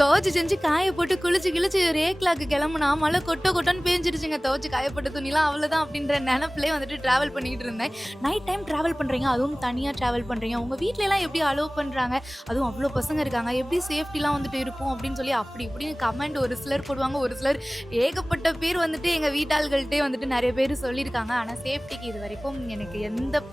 துவச்சி செஞ்சு காய போட்டு குளிச்சு கிழிச்சு ரேக்லாக்கு கிளம்புனா மழை கொட்ட கொட்டன்னு பேஞ்சிருச்சுங்க. துவச்சி காயப்பட்ட துணிலாம் அவ்வளோதான் அப்படின்ற நினப்பிலே வந்துட்டு ட்ராவல் பண்ணிக்கிட்டு இருந்தேன். நைட் டைம் ட்ராவல் பண்ணுறீங்க அதுவும் தனியாக ட்ராவல் பண்ணுறீங்க உங்கள் வீட்லலாம் எப்படி அலோவ் பண்ணுறாங்க அதுவும் அவ்வளோ பசங்க இருக்காங்க எப்படி சேஃப்டிலாம் வந்துட்டு இருக்கும் அப்படின்னு சொல்லி அப்படி இப்படின்னு கமெண்ட் ஒரு சிலர் போடுவாங்க ஒரு சிலர் ஏகப்பட்ட பேர் வந்துட்டு எங்கள் வீட்டாள்கள்ட்டே வந்துட்டு நிறைய பேர் சொல்லியிருக்காங்க. ஆனால் சேஃப்டிக்கு இது வரைக்கும் எனக்கு எந்த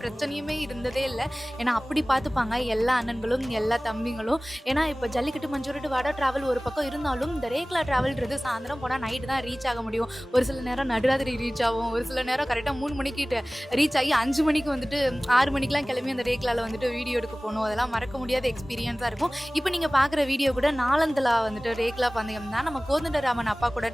பிரச்சனையுமே இருந்ததே இல்லை. ஏன்னா அப்படி பார்த்துப்பாங்க எல்லா அண்ணன்களும் எல்லா தம்பிங்களும். ஏன்னா இப்போ ஜல்லிக்கட்டு மஞ்சூரிட்டு வட டிராவல் ட்ராவல் ஒரு பக்கம் இருந்தாலும் இந்த ரேக்லா ட்ராவல்ன்றது சாயந்தரம் போனால் நைட்டு தான் ரீச் ஆக முடியும். ஒரு சில நேரம் நடுராத்திரி ரீச் ஆகும். ஒரு சில நேரம் கரெக்டாக மூணு மணிக்கு ரீச் ஆகி அஞ்சு மணிக்கு வந்துட்டு ஆறு மணிக்கெலாம் கிளம்பி அந்த ரேக்லாவில் வந்துட்டு வீடியோ எடுக்க போகணும். அதெல்லாம் மறக்க முடியாத எக்ஸ்பீரியன்ஸாக இருக்கும். இப்போ நீங்கள் பார்க்குற வீடியோ கூட நாலந்தலா வந்துட்டு ரேக்லா பந்தயம் தான். நம்ம கோதண்டராமன் அப்பா கூட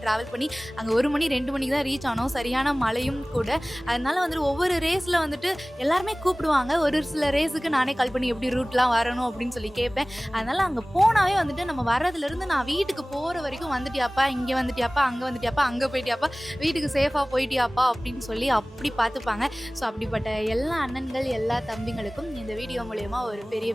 ட்ராவல் பண்ணி அங்கே ஒரு மணி ரெண்டு மணிக்கு தான் ரீச் ஆனோம். சரியான மழையும் கூட. அதனால வந்துட்டு ஒவ்வொரு ரேஸில் வந்துட்டு எல்லாருமே கூப்பிடுவாங்க. ஒரு சில ரேஸுக்கு நானே கால் பண்ணி எப்படி ரூட்லாம் வரணும் அப்படின்னு சொல்லி கேட்பேன். அதனால் அங்கே போனாவே வந்துட்டு நம்ம இருந்து நான் வீட்டுக்கு போகிற வரைக்கும் வந்துட்டியாப்பா இங்கே வந்துட்டியாப்பா அங்கே வந்துட்டியாப்பா அங்கே போயிட்டியாப்பா வீட்டுக்கு சேஃபாக போயிட்டியாப்பா அப்படின்னு சொல்லி அப்படி பார்த்துப்பாங்க. ஸோ அப்படிப்பட்ட எல்லா அண்ணன்கள் எல்லா தம்பிங்களுக்கும் இந்த வீடியோ மூலயமா ஒரு பெரிய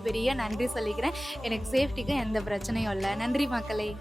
பெரிய நன்றி சொல்லிக்கிறேன். எனக்கு சேஃப்டிக்கு எந்த பிரச்சனையும் இல்லை. நன்றி மக்களே.